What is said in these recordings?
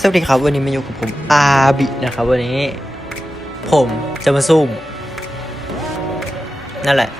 สวัสดีครับ วันนี้มาอยู่กับผมอาบินะครับ วันนี้ ผมจะมาซุ่ม นั่นแหละ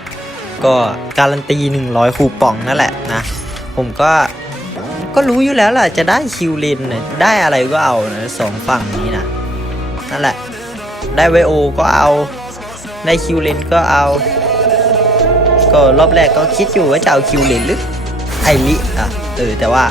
ก็การันตี 100 คูปองนั่นแหละนะ ผมก็ก็รู้อยู่แล้วแหละจะได้คิวเลนนะได้อะไรก็เอานะสองฝั่งนี้นะนั่นแหละ ได้ไวโอก็เอาได้คิวเลนก็เอา ก็รอบแรกก็คิดอยู่ว่าจะเอาคิวเลนหรือไอริอะเออแต่ว่า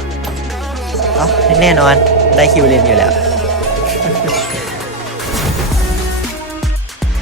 เอ้าแน่นอน ได้คิวเลนอยู่แล้ว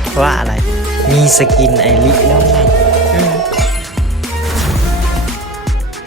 เพราะว่าอะไร มีสกินไอริแล้วไง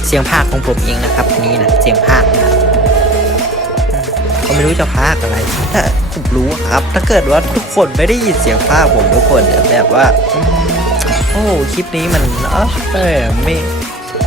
เสียงภาคของผมเองนะครับ นี่นะเสียงภาคนะอืมก็ไม่รู้จะภาคอะไรถ้าผมรู้ครับ ถ้าเกิดว่าทุกคนไม่ได้ยินเสียงภาคผมทุกคนแบบว่า โอ้คลิปนี้มันเออไม่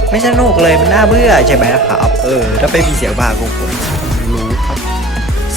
ไม่สนุกเลยมันน่าเบื่อใช่ไหมครับ เออ ถ้าไม่มีเสียงภาคของผมผมรู้ครับเ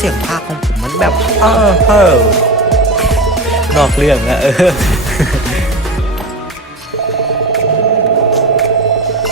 สียงภาคของผมมันแบบเออเออนอกเรื่องอะเออ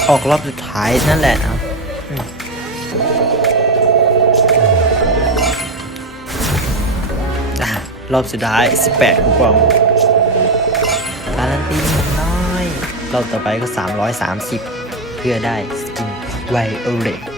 ออกรอบสุดท้ายนั่นแหละนะอืมอะรอบสุดท้าย 18คูปองการันตีหนึ่งน้อย รอบต่อไปก็ 330 เพื่อได้สกินไวโอเลต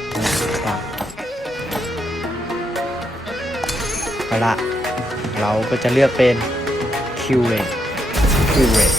เอาละเราก็จะเลือกเป็นคิวเรตคิวเรต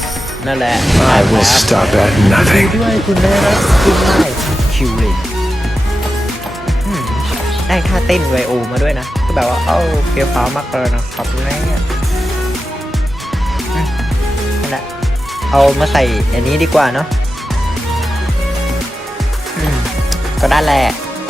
นั่นแหละ I will stop at nothing. ด้วยคุณได้รับสกินใหม่คิวเรตได้ท่าเต้นไวโอมาด้วยนะ ก็แบบว่า เอ้าเฟี้ยวฟ้าวมากเลยนะครับเนี่ยอืมนั่นแหละ เอามาใส่อันนี้ดีกว่าเนาะอืมก็ได้แหละ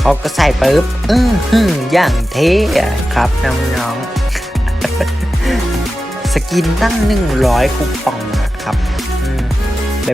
เขาก็ใส่ปุ๊บอือหืออย่างเท่ครับน้องๆ สกินตั้ง 100 คูปองนะครับ